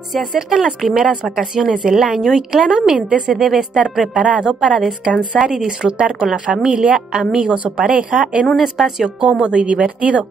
Se acercan las primeras vacaciones del año y claramente se debe estar preparado para descansar y disfrutar con la familia, amigos o pareja en un espacio cómodo y divertido.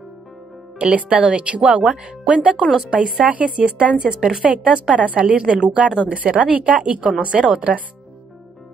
El estado de Chihuahua cuenta con los paisajes y estancias perfectas para salir del lugar donde se radica y conocer otras.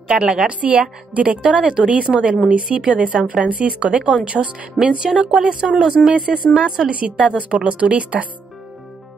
Carla García, directora de turismo del municipio de San Francisco de Conchos, menciona cuáles son los meses más solicitados por los turistas.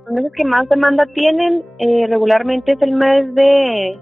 Los meses que más demanda tienen eh, regularmente es el mes de,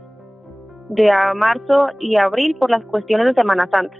de marzo y abril por las cuestiones de Semana Santa.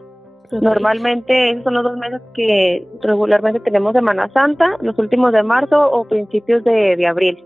Normalmente esos son los dos meses que regularmente tenemos Semana Santa, los últimos de marzo o principios de, abril.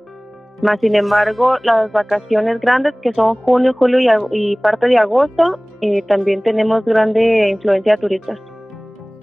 Más sin embargo, las vacaciones grandes que son junio, julio y, parte de agosto, eh, también tenemos grande influencia de turistas.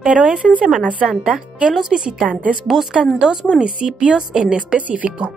Pero es en Semana Santa que los visitantes buscan dos municipios en específico.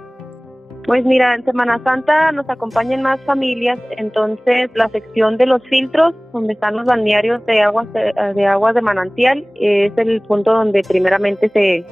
Pues mira, en Semana Santa nos acompañan más familias, entonces la sección de los filtros, donde están los balnearios de aguas de, aguas de manantial, es el punto donde primeramente se,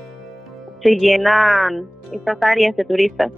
se llenan estas áreas de turistas.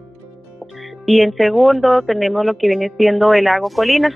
Y en segundo tenemos lo que viene siendo el lago Colina,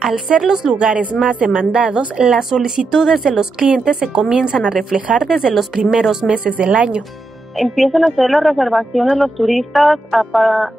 al ser los lugares más demandados, las solicitudes de los clientes se comienzan a reflejar desde los primeros meses del año. Empiezan a hacer las reservaciones los turistas a,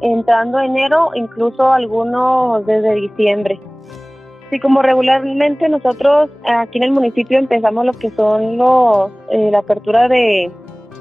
entrando enero, incluso algunos desde diciembre. Sí, como regularmente nosotros aquí en el municipio empezamos lo que son los, eh, la apertura de,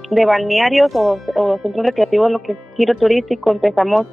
balnearios o, o, centros recreativos, lo que es giro turístico, empezamos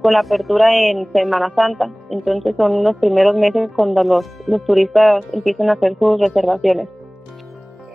con la apertura en Semana Santa. Entonces son los primeros meses cuando los, los turistas empiezan a hacer sus reservaciones.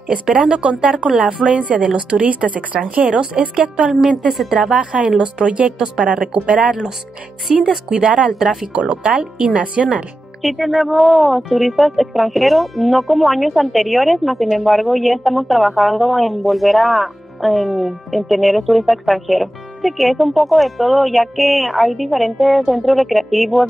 Esperando contar con la afluencia de los turistas extranjeros, es que actualmente se trabaja en los proyectos para recuperarlos, sin descuidar al tráfico local y nacional. Sí tenemos turistas extranjeros, no como años anteriores, mas sin embargo ya estamos trabajando en volver a en, en tener turista extranjero que es un poco de todo, ya que hay diferentes centros recreativos,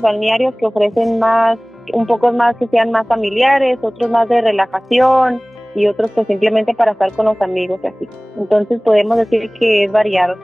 balnearios que ofrecen más, un poco más que sean más familiares, otros más de relajación y otros que simplemente para estar con los amigos y así. Entonces podemos decir que es variado.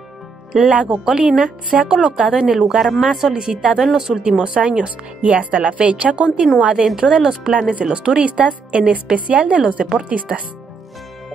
Lago Colina se ha colocado en el lugar más solicitado en los últimos años y hasta la fecha continúa dentro de los planes de los turistas, en especial de los deportistas.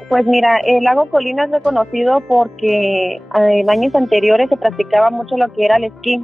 Pues mira, el lago Colina es reconocido porque eh, en años anteriores se practicaba mucho lo que era el esquí.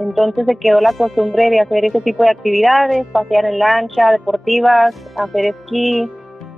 Entonces se quedó la costumbre de hacer ese tipo de actividades, pasear en lancha, deportivas, hacer esquí,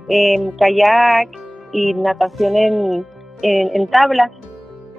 en kayak y natación en, en, tabla.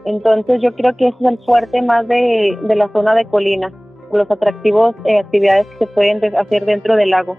Entonces yo creo que ese es el fuerte más de, de la zona de Colina, los atractivos eh, actividades que se pueden hacer dentro del lago.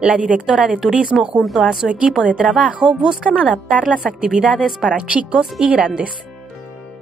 La directora de turismo junto a su equipo de trabajo buscan adaptar las actividades para chicos y grandes.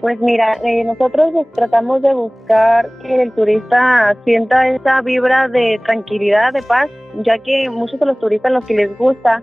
Pues mira, eh, nosotros tratamos de buscar que el turista sienta esa vibra de tranquilidad, de paz, ya que muchos de los turistas lo que les gusta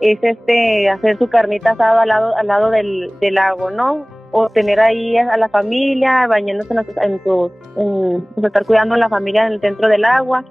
es este hacer su carnita asada al lado, al lado del, lago, ¿no? O tener ahí a la familia, bañándose en, en, sus, en pues, estar cuidando a la familia dentro del agua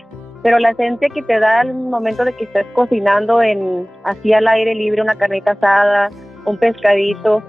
pero la esencia que te da al momento de que estés cocinando en así al aire libre una carnita asada, un pescadito,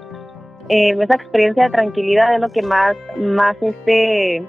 eh, esa experiencia de tranquilidad es lo que más más este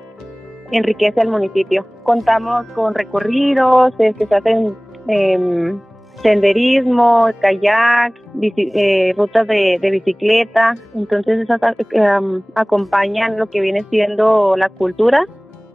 enriquece al municipio. Contamos con recorridos, que se hacen em, senderismo, kayak, eh, rutas de, bicicleta, entonces esas em, acompañan lo que viene siendo la cultura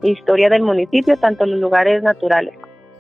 historia del municipio, tanto los lugares naturales.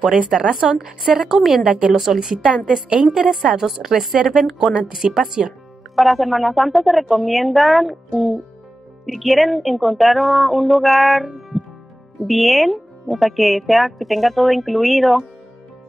Por esta razón, se recomienda que los solicitantes e interesados reserven con anticipación. Para Semana Santa se recomienda, mm, si quieren encontrar un lugar bien, o sea, que sea que tenga todo incluido,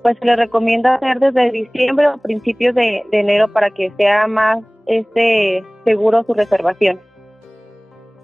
pues se les recomienda hacer desde diciembre o principios de, enero para que sea más este seguro su reservación.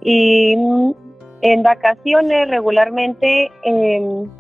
Y mm, en vacaciones regularmente em,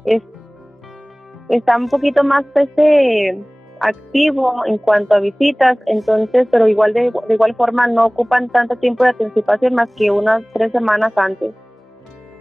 está un poquito más este, activo en cuanto a visitas, entonces, pero igual de, igual forma no ocupan tanto tiempo de anticipación más que unas tres semanas antes.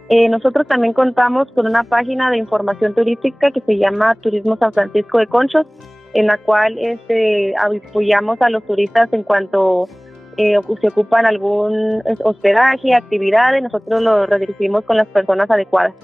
Eh, nosotros también contamos con una página de información turística que se llama Turismo San Francisco de Conchos, en la cual este, apoyamos a los turistas en cuanto eh, si ocupan algún hospedaje, actividades, nosotros lo redirigimos con las personas adecuadas.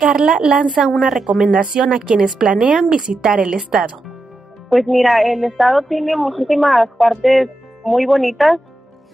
Carla lanza una recomendación a quienes planean visitar el estado. Pues mira, el estado tiene muchísimas partes muy bonitas.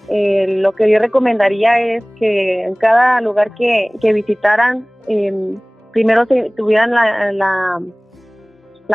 Eh, lo que yo recomendaría es que en cada lugar que, visitaran, em, primero tuvieran la,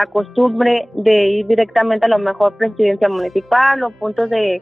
costumbre de ir directamente a lo mejor presidencia municipal o puntos de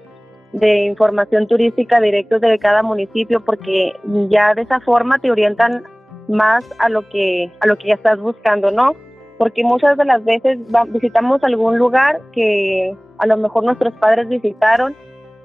información turística directos de cada municipio, porque ya de esa forma te orientan más a lo que a lo que ya estás buscando, ¿no? Porque muchas de las veces visitamos algún lugar que a lo mejor nuestros padres visitaron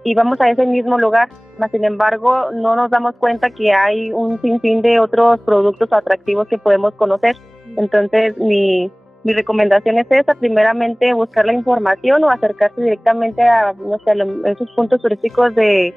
y vamos a ese mismo lugar, mas sin embargo no nos damos cuenta que hay un sinfín de otros productos atractivos que podemos conocer. Entonces mi, mi recomendación es esa, primeramente buscar la información o acercarse directamente a, no sé, a esos puntos turísticos de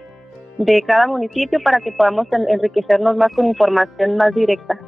de cada municipio para que podamos enriquecernos más con información más directa.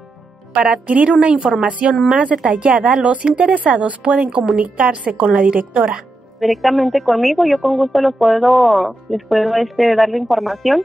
Para adquirir una información más detallada, los interesados pueden comunicarse con la directora. Directamente conmigo, yo con gusto los puedo, les puedo este, dar la información.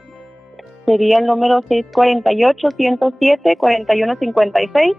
Sería el número 648-107-4156.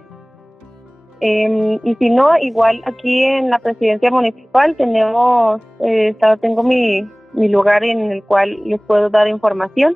Eh, y si no, igual aquí en la presidencia municipal tenemos, eh, tengo mi, mi lugar en el cual les puedo dar información.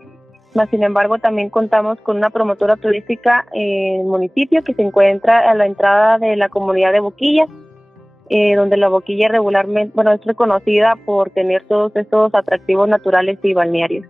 Más sin embargo, también contamos con una promotora turística en el municipio que se encuentra a la entrada de la comunidad de Boquilla, eh, donde la Boquilla regularmente, bueno, es reconocida por tener todos estos atractivos naturales y balnearios.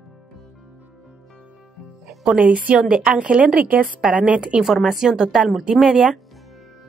Con edición de Ángel Enríquez para Net Información Total Multimedia,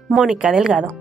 Mónica Delgado.